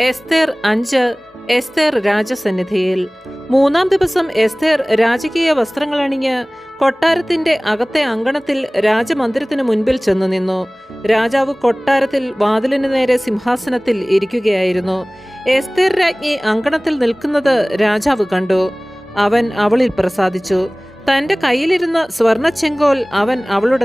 എസ്തേർ അഞ്ച് എസ്തേർ രാജസന്നിധിയിൽ. മൂന്നാം ദിവസം എസ്തേർ രാജകീയ വസ്ത്രങ്ങൾ അണിഞ്ഞ് കൊട്ടാരത്തിന്റെ അകത്തെ അങ്കണത്തിൽ രാജമന്ദിരത്തിന് മുൻപിൽ ചെന്നു നിന്നു. രാജാവ് കൊട്ടാരത്തിൽ വാതിലിന് നേരെ സിംഹാസനത്തിൽ ഇരിക്കുകയായിരുന്നു. എസ്തേർ രാജ്ഞി അങ്കണത്തിൽ നിൽക്കുന്നത് രാജാവ് കണ്ടു. അവൻ അവളിൽ പ്രസാദിച്ചു. തന്റെ കയ്യിലിരുന്ന സ്വർണ ചെങ്കോൽ അവൻ അവളുടെ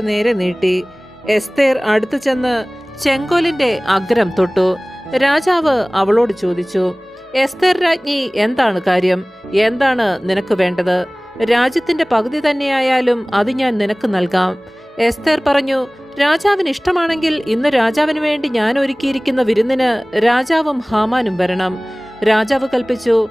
നേരെ നീട്ടി. എസ്തേർ അടുത്തു ചെന്ന് ചെങ്കോലിന്റെ അഗ്രം തൊട്ടു. രാജാവ് അവളോട് ചോദിച്ചു എസ്തർ രാജ്ഞി എന്താണ് കാര്യം? എന്താണ് നിനക്ക് വേണ്ടത്? രാജ്യത്തിന്റെ പകുതി തന്നെയായാലും അത് ഞാൻ നിനക്ക് നൽകാം. എസ്തേർ പറഞ്ഞു രാജാവിന് ഇഷ്ടമാണെങ്കിൽ ഇന്ന് രാജാവിന് വേണ്ടി ഞാൻ ഒരുക്കിയിരിക്കുന്ന വിരുന്നിന് രാജാവും ഹാമാനും വരണം. രാജാവ് കൽപ്പിച്ചു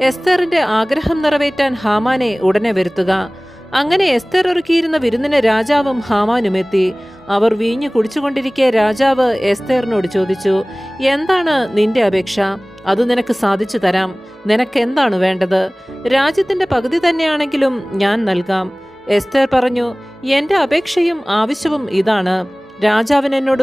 എസ്തേറിന്റെ ആഗ്രഹം നിറവേറ്റാൻ ഹാമാനെ ഉടനെ വരുത്തുക. അങ്ങനെ എസ്തർ ഒരുക്കിയിരുന്ന വിരുന്നിന് രാജാവും ഹാമാനും എത്തി. അവർ വീഞ്ഞു കുടിച്ചുകൊണ്ടിരിക്കെ രാജാവ് എസ്തേറിനോട് ചോദിച്ചു എന്താണ് നിന്റെ അപേക്ഷ? അത് നിനക്ക് സാധിച്ചു തരാം. നിനക്ക് എന്താണ് വേണ്ടത്? രാജ്യത്തിന്റെ പകുതി തന്നെയാണെങ്കിലും ഞാൻ നൽകാം. എസ്തേർ പറഞ്ഞു എന്റെ അപേക്ഷയും ആവശ്യവും ഇതാണ്. രാജാവിന് എന്നോട്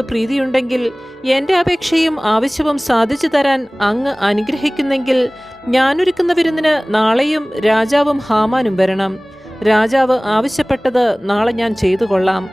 പ്രീതിയുണ്ടെങ്കിൽ എന്റെ അപേക്ഷയും ആവശ്യവും സാധിച്ചു തരാൻ അങ്ങ് അനുഗ്രഹിക്കുന്നെങ്കിൽ ഞാനൊരുക്കുന്ന വിരുന്നിന് നാളെയും രാജാവും ഹാമാനും വരണം. രാജാവ് ആവശ്യപ്പെട്ടത് നാളെ ഞാൻ ചെയ്തു കൊള്ളാം.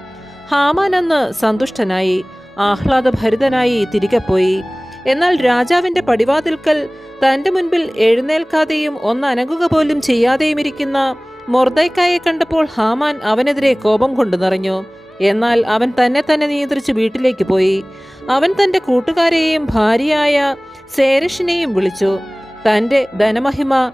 ഹാമാൻ അന്ന് സന്തുഷ്ടനായി ആഹ്ലാദഭരിതനായി തിരികെ പോയി. എന്നാൽ രാജാവിന്റെ പടിവാതിൽക്കൽ തന്റെ മുൻപിൽ എഴുന്നേൽക്കാതെയും ഒന്നനങ്ങുക പോലും ചെയ്യാതെയും ഇരിക്കുന്ന മൊർദൈക്കായെ കണ്ടപ്പോൾ ഹാമാൻ അവനെതിരെ കോപം കൊണ്ടു നിറഞ്ഞു. എന്നാൽ അവൻ തന്നെ തന്നെ നിയന്ത്രിച്ച് വീട്ടിലേക്ക് പോയി. അവൻ തന്റെ കൂട്ടുകാരെയും ഭാര്യയായ സേരഷിനെയും വിളിച്ചു. തന്റെ ധനമഹിമ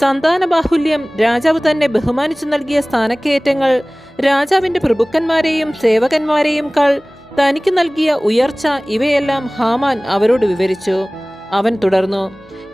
സന്താന ബാഹുല്യം രാജാവ് തന്നെ ബഹുമാനിച്ചു നൽകിയ സ്ഥാനക്കയറ്റങ്ങൾ രാജാവിന്റെ പ്രഭുക്കന്മാരെയും സേവകന്മാരെയും കാൾ തനിക്ക് നൽകിയ ഉയർച്ച ഇവയെല്ലാം ഹാമാൻ അവരോട് വിവരിച്ചു. അവൻ തുടർന്നു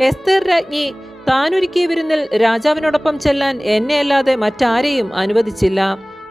എസ്തർ രാജ്ഞി താനൊരുക്കിയ വിരുന്നിൽ രാജാവിനോടൊപ്പം ചെല്ലാൻ എന്നെ അല്ലാതെ മറ്റാരെയും അനുവദിച്ചില്ല.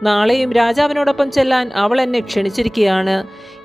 നാളെയും രാജാവിനോടൊപ്പം ചെല്ലാൻ അവൾ എന്നെ ക്ഷണിച്ചിരിക്കുകയാണ്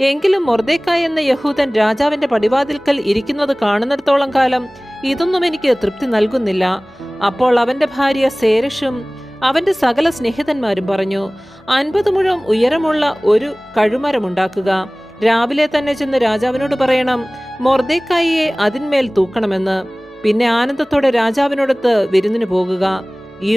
എങ്കിലും മൊർദേക്കായ് എന്ന യഹൂദൻ രാജാവിന്റെ പടിവാതിൽക്കൽ ഇരിക്കുന്നത് കാണുന്നിടത്തോളം കാലം ഇതൊന്നും എനിക്ക് തൃപ്തി നൽകുന്നില്ല. അപ്പോൾ അവന്റെ ഭാര്യ സേരഷും അവന്റെ സകല സ്നേഹിതന്മാരും പറഞ്ഞു അൻപത് മുഴം ഉയരമുള്ള ഒരു കഴുമരമുണ്ടാക്കുക രാവിലെ തന്നെ ചെന്ന് രാജാവിനോട് പറയണം മൊർദേക്കായിയെ അതിന്മേൽ തൂക്കണമെന്ന്. പിന്നെ ആനന്ദത്തോടെ രാജാവിനോടൊത്ത് വിരുന്നിന് പോകുക. ഈ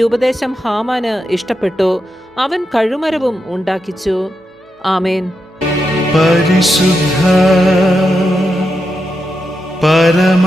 ഉപദേശം ഹാമാന് ഇഷ്ടപ്പെട്ടു. അവൻ കഴുമരവും ഉണ്ടാക്കിച്ചു. ആമേൻ. പരിശുദ്ധ പരമ